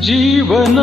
ಜೀವನ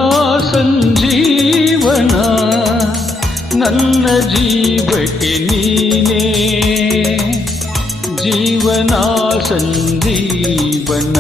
ಸಂಜೀವನ ನನ್ನ ಜೀವಕ್ಕೆ ನೀನೇ. ಜೀವನ ಸಂಜೀವನ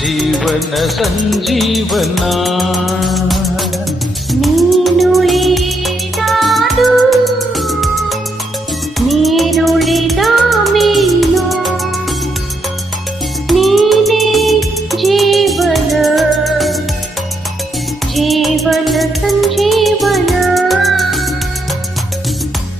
ಜೀವನ ಸಂಜೀವನ.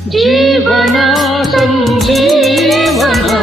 जीवन। सञ्जीवना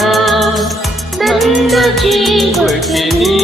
ग जीवनि।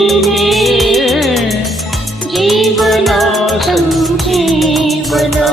सञ्जीवना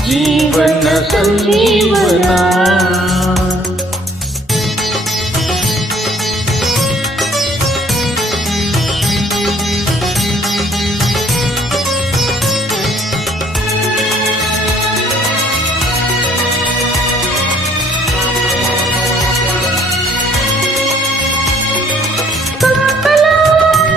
जीवन। सञ्जीवना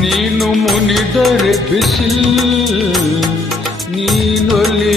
ನೀನು ಮುನಿದರೆ ಬಿಸಿಲ್ ನೀನೊಲಿ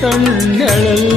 ತಣ್ಣೆಳಲ್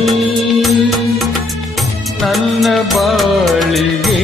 ನನ್ನ ಬಾಳಿಗೆ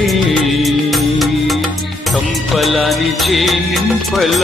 ಕಂಪಲ ನಿಜೆ ನಿಂಪಲ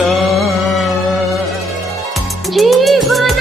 ಜೀವನ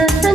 da da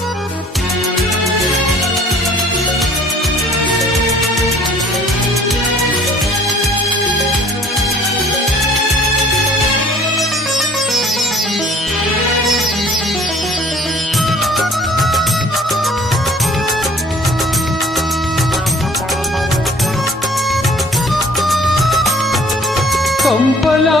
సంపలా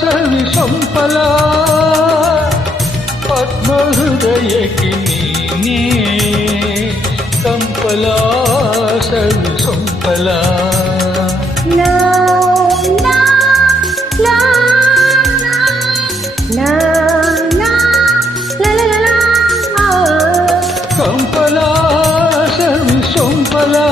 శవి సంపలా. పద్మహృదయకి నీనే సంపలా శవి సంపలా.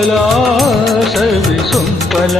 సొంపల సవి సొంపల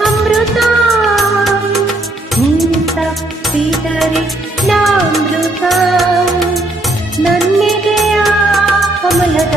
అమృత పితరి నామృత నన్నిಗೆಯ ಕಮಲದ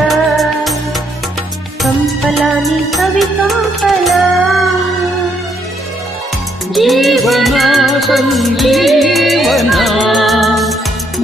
ಕಂಪಲ ನೀ ಕವಿ ಕಂಪಲ ಜೀವನ ಸಂಜೀವನ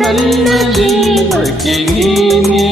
ನನ್ನ ಜೀವಕ್ಕೆ ನೀನೇ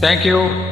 Thank you.